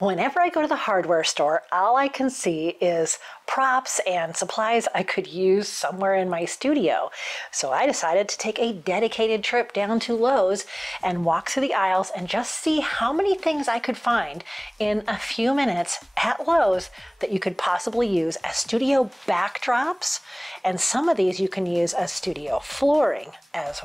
Whenever I go to the hardware store, all I can see is props and supplies I could use somewhere in my studio. So I decided to take a dedicated trip down to Lowe's and walk through the aisles and just see how many things I could find in a few minutes at Lowe's that you could possibly use as studio backdrops. And some of these you can use as studio flooring as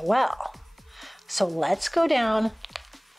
well. So let's go down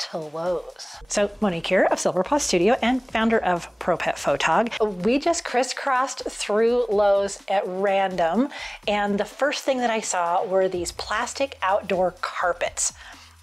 to Lowe's. So Monique here of Silver Paw Studio and founder of Pro Pet Photog. We just crisscrossed through Lowe's at random and the first thing that I saw were these plastic outdoor carpets.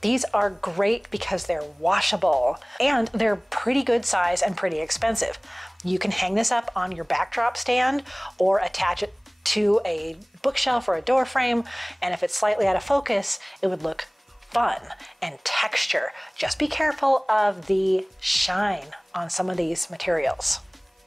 These are great because they're washable and they're pretty good size and pretty expensive. You can hang this up on your backdrop stand or attach it to a bookshelf or a door frame. And if it's slightly out of focus, it would look fun and texture. Just be careful of the shine on some of these materials.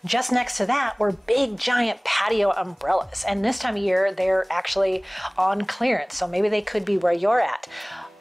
Just next to that were big giant patio umbrellas. And this time of year, they're actually on clearance. So maybe they could be where you're at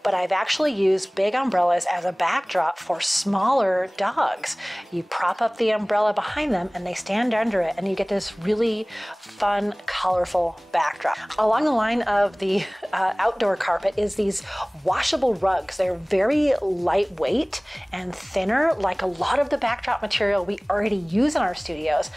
but I've actually used big umbrellas as a backdrop for smaller dogs. You prop up the umbrella behind them and they stand under it and you get this really fun, colorful backdrop. Along the line of the uh, outdoor carpet is these washable rugs. They're very lightweight and thinner like a lot of the backdrop material we already use in our studios.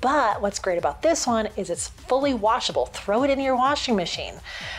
But what's great about this one is it's fully washable. Throw it in your washing machine.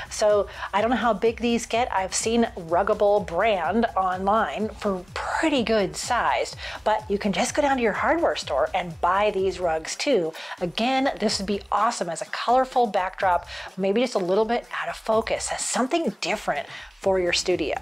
So I don't know how big these get. I've seen Ruggable brand online for pretty good sized, but you can just go down to your hardware store and buy these rugs too. Again, this would be awesome as a colorful backdrop, maybe just a little bit out of focus, as something different for your studio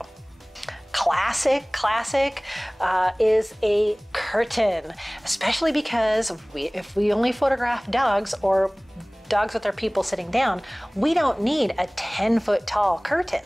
classic, classic uh, is a curtain, especially because we, if we only photograph dogs or dogs with their people sitting down, we don't need a 10 foot tall curtain.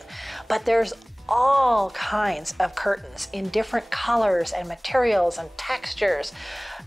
But there's all kinds of curtains in different colors and materials and textures.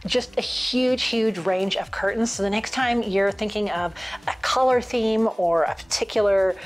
Just a huge, huge range of curtains. So the next time you're thinking of a color theme or a particular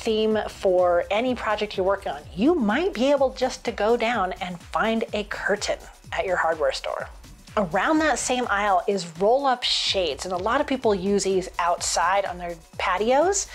theme for any project you're working on, you might be able just to go down and find a curtain at your hardware store. Around that same aisle is roll up shades, and a lot of people use these outside on their patios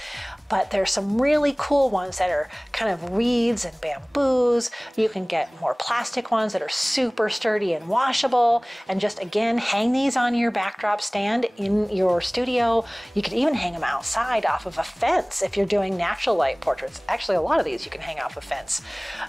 but there's some really cool ones that are kind of reeds and bamboos. You can get more plastic ones that are super sturdy and washable. And just again, hang these on your backdrop stand in your studio. You could even hang them outside off of a fence if you're doing natural light portraits. Actually, a lot of these you can hang off a fence.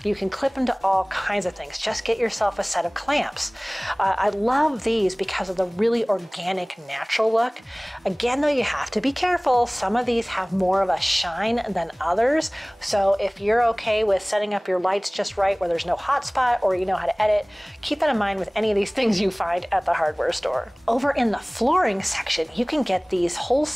You can clip them to all kinds of things. Just get yourself a set of clamps. Uh, I love these because of the really organic, natural look. Again, though, you have to be careful. Some of these have more of a shine than others. So if you're okay with setting up your lights just right where there's no hotspot or you know how to edit, keep that in mind with any of these things you find at the hardware store. Over in the flooring section, you can get these whole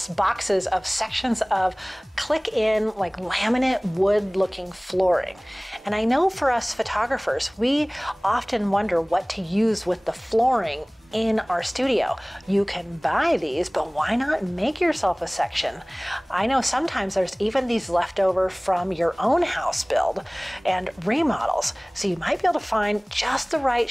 boxes of sections of click in like laminate wood looking flooring. And I know for us photographers, we often wonder what to use with the flooring in our studio. You can buy these, but why not make yourself a section? I know sometimes there's even these leftover from your own house build and remodels. So you might be able to find just the right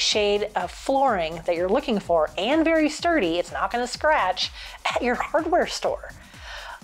shade of flooring that you're looking for and very sturdy, it's not gonna scratch, at your hardware store.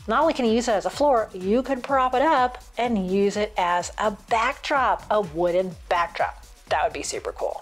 Not only can you use it as a floor, you could prop it up and use it as a backdrop, a wooden backdrop. That would be super cool.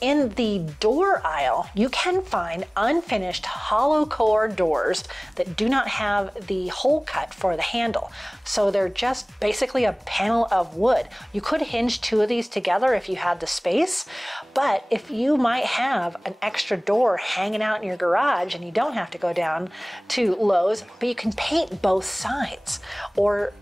In the door aisle, you can find unfinished hollow core doors that do not have the hole cut for the handle. So they're just basically a panel of wood. You could hinge two of these together if you had the space, but if you might have an extra door hanging out in your garage and you don't have to go down to Lowe's, but you can paint both sides or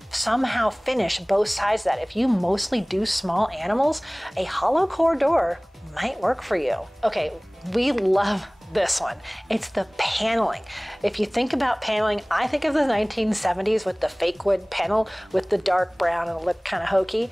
somehow finish both sides that. If you mostly do small animals, a hollow core door might work for you. Okay, we love this one. It's the paneling. If you think about paneling, I think of the 1970s with the fake wood panel with the dark brown and it looked kind of hokey.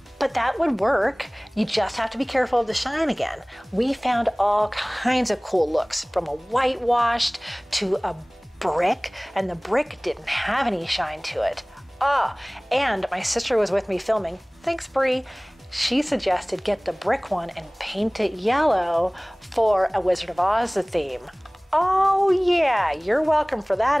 But that would work. You just have to be careful of the shine again. We found all kinds of cool looks from a whitewashed to a brick, and the brick didn't have any shine to it. Ah, and my sister was with me filming. Thanks, Brie she suggested get the brick one and paint it yellow for a Wizard of Oz theme. Oh yeah, you're welcome for that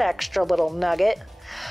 extra little nugget.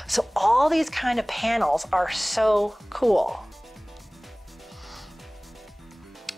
So all these kind of panels are so cool.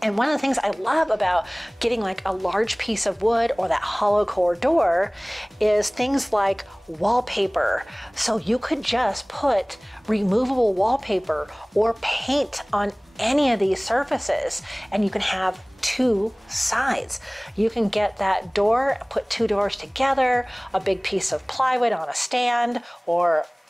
And one of the things I love about getting like a large piece of wood or that hollow core door is things like wallpaper. So you could just put removable wallpaper or paint on any of these surfaces and you can have two sides. You can get that door, put two doors together, a big piece of plywood on a stand or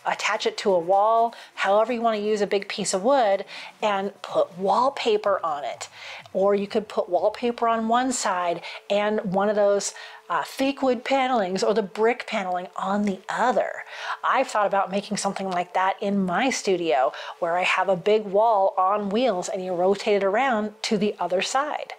attach it to a wall, however you want to use a big piece of wood, and put wallpaper on it. Or you could put wallpaper on one side and one of those uh, fake wood panelings or the brick paneling on the other. I've thought about making something like that in my studio where I have a big wall on wheels and you rotate it around to the other side.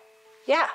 Yeah,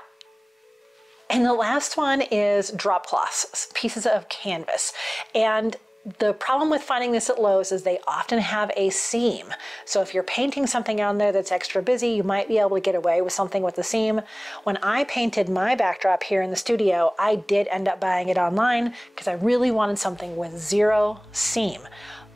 and the last one is drop cloths, pieces of canvas. And the problem with finding this at Lowe's is they often have a seam. So if you're painting something on there that's extra busy, you might be able to get away with something with the seam. When I painted my backdrop here in the studio, I did end up buying it online because I really wanted something with zero seam.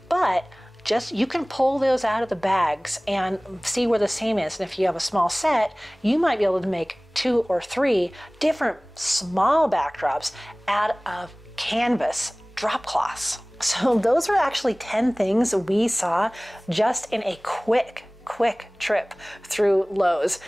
But just you can pull those out of the bags and see where the seam is. And if you have a small set, you might be able to make two or three different small backdrops out of canvas drop cloths. So those were actually 10 things we saw just in a quick, quick trip through Lowe's.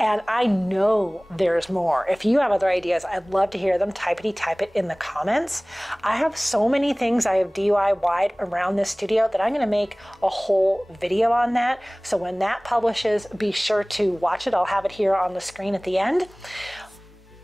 And I know there's more. If you have other ideas, I'd love to hear them. Typity type it in the comments. I have so many things I have DIY'd around this studio that I'm gonna make a whole video on that. So when that publishes, be sure to watch it. I'll have it here on the screen at the end.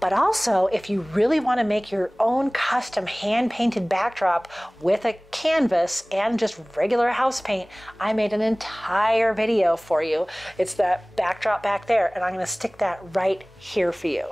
But also, if you really want to make your own custom hand-painted backdrop with a canvas and just regular house paint, I made an entire video for you. It's that backdrop back there, and I'm going to stick that right here for you.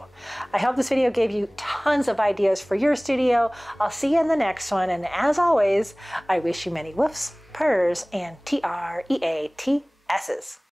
I hope this video gave you tons of ideas for your studio. I'll see you in the next one, and as always, I wish you many woofs, purrs, and T-R-E-A-T-S's.